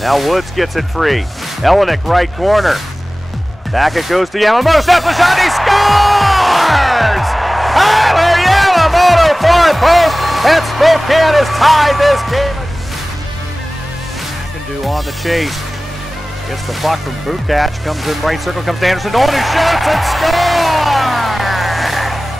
Now Woods gets it free. Elynuik right corner. Back it goes to Yamamoto. He scores! Kailer Yamamoto far post. And Spokane has tied this game. McIndoe on the chase. Gets the puck from Bukac. Comes in right circle. Comes to Anderson. Dolan and shoots and scores!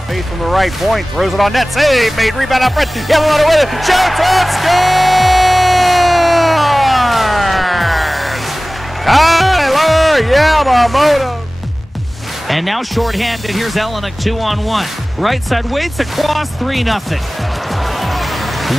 Face from the right point. Throws it on net. Save. Made rebound up front. Yamamoto with it. Shoots and scores! Yamamoto. And now shorthanded. Here's Elynuik two on one. Right side waits across three nothing.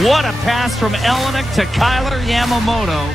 What a pass from Elynuik to Kailer Yamamoto.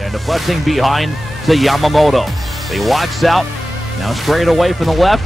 And deflecting behind to Yamamoto. He walks out. Now straight away from the left.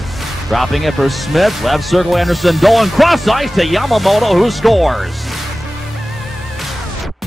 Dropping it for Smith. Left circle Anderson Dolan. Cross ice to Yamamoto who scores.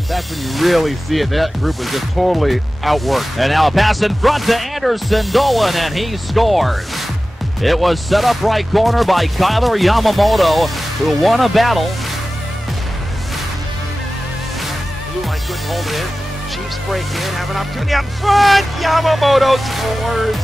That's when you really see it. That group was just totally outworked. And now a pass in front to Anderson Dolan and he scores. It was set up right corner by Kailer Yamamoto who won a battle. Blue line couldn't hold it in. Chiefs break in, have an opportunity up front. Yamamoto scores.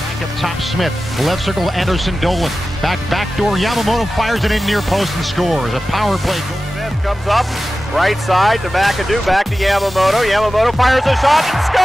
Back up top, Smith. Left circle, Anderson Dolan. Back, back door. Yamamoto fires it in near post and scores. A power play goal. Smith comes up, right side to McAdoo, back to Yamamoto. Yamamoto fires a shot and scores!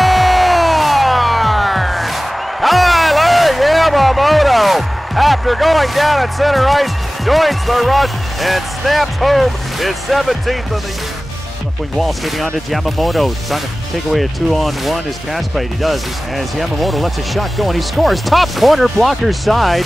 Kailer Yamamoto, after going down at center ice, joins the rush and snaps home his 17th of the year. Left wing wall skating onto Yamamoto, trying to take away a two-on-one as Casbite. He does as Yamamoto lets a shot go and he scores. Top corner, blocker side,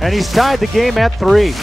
and he's tied the game at three.